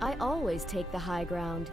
I always take the high ground.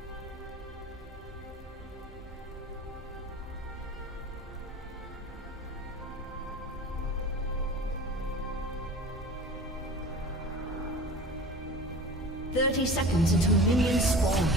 Thirty seconds until minions spawn.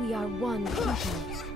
We are one people.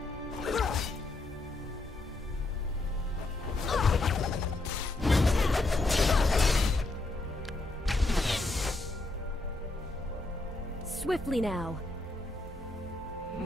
Swiftly now.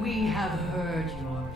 We have heard your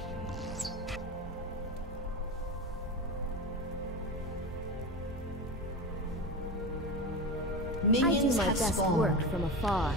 plea. I do my best spawned. work from afar.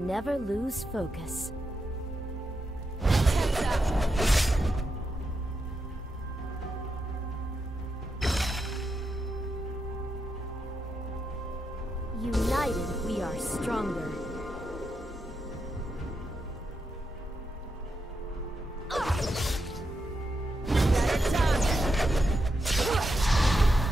Never lose focus.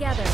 Together.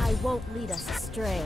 I won't lead us astray.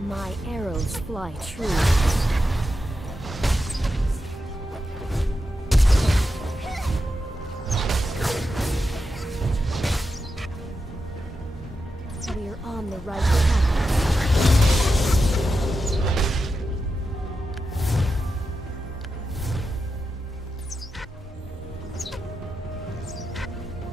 My arrows fly true.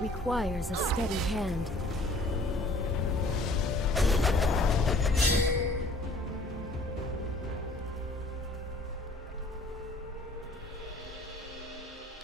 Requires a steady hand.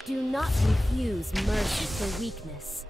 Do not refuse mercy for weakness.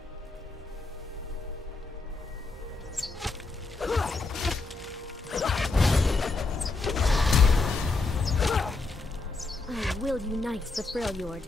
I will unite the Freljord.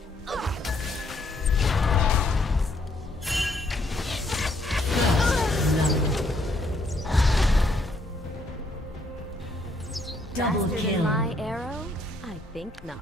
Not.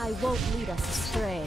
I won't lead us astray.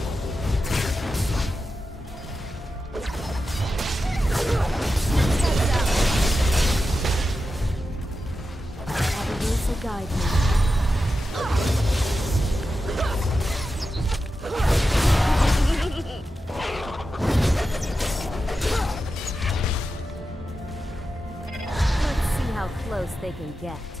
Close they can get.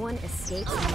One escapes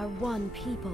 are one people.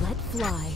Let fly.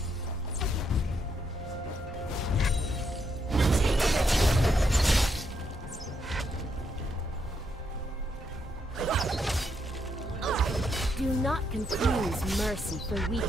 Do not confuse mercy for weakness.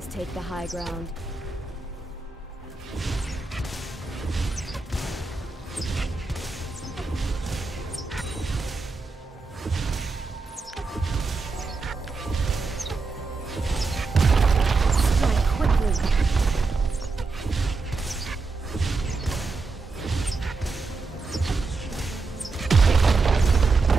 Always take the high ground.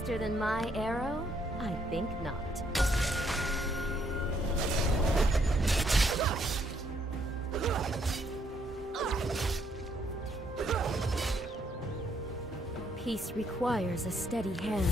Faster than my arrow? I think not. Peace requires a steady hand.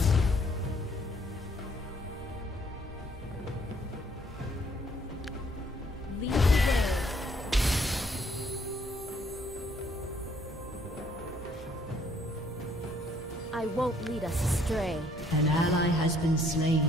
Lead us astray. An ally has been slain.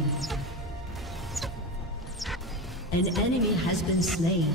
An enemy has been slain.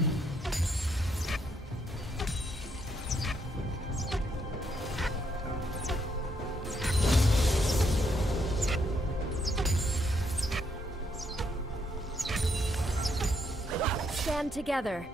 Stand together.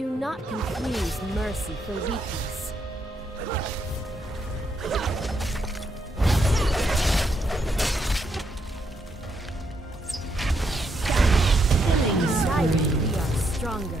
Do not confuse mercy for weakness. United, we are stronger.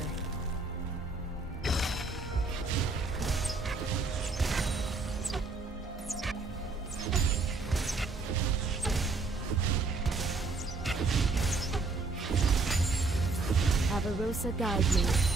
Avarosa guide me.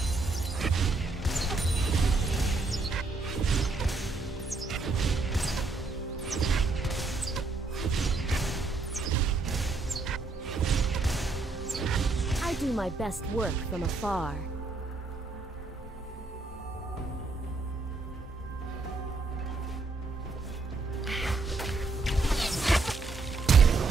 my best work from afar.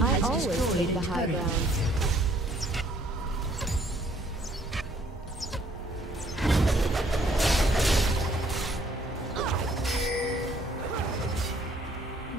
I always take the high ground.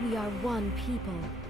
We are one people.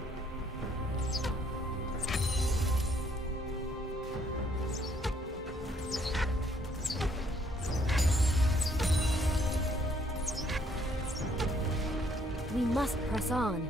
Press on.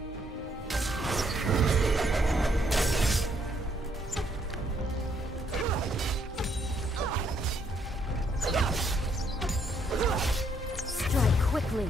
Strike quickly.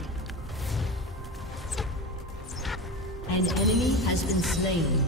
An enemy has been slain.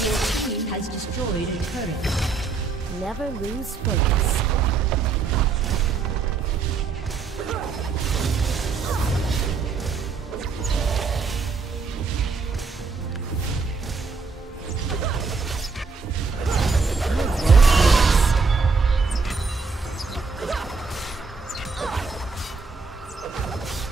Your team has destroyed a turret. Never lose focus.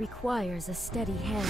Requires a steady hand.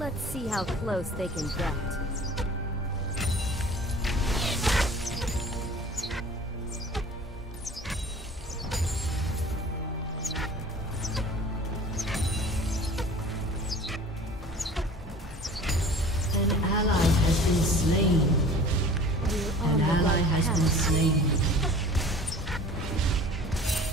Let's see how close they can get.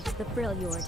Unite the Freljord.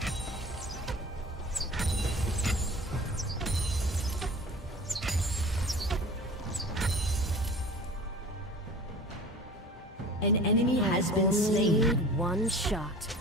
An enemy has been slain. one shot.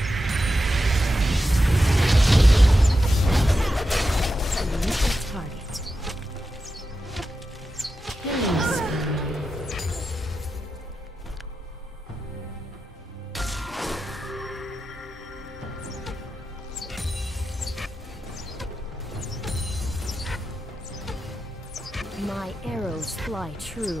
Fly true.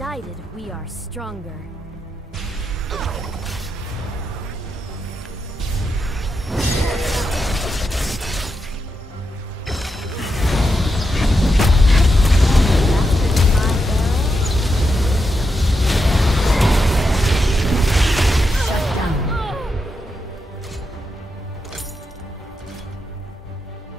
United, we are stronger.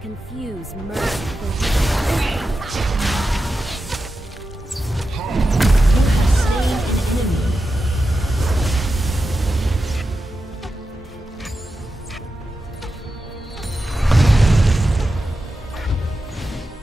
Confuse mercy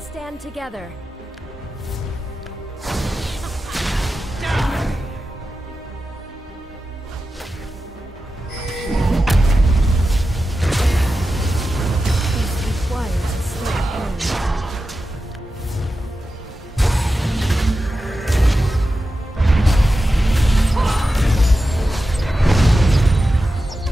Stand together.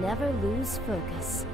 Never lose focus.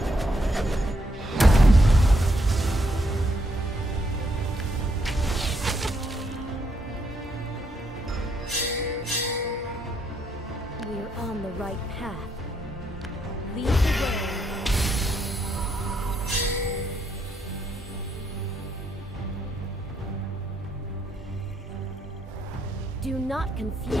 Do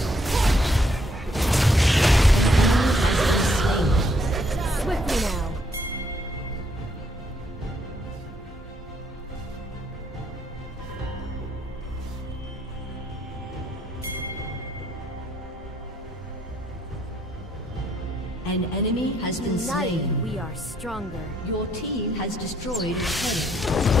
enemy has been slain. We are stronger. Your team has destroyed a turret.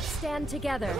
Stand together.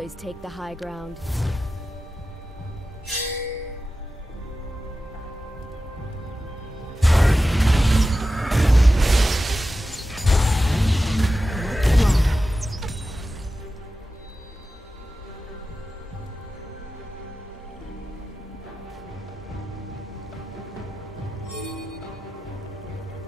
Always take the high ground.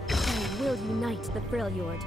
I will unite the Freljord.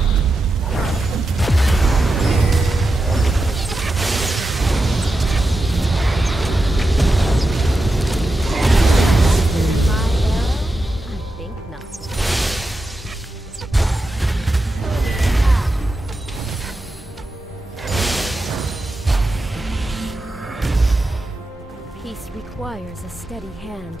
Steady hand.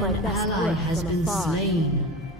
My An best ally has been afar. slain.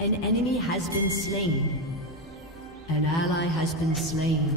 An enemy has been slain. An ally has been slain.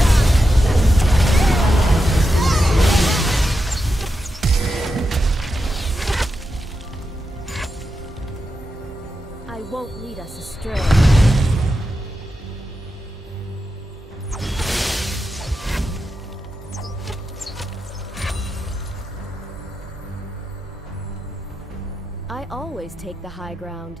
Always take the high ground.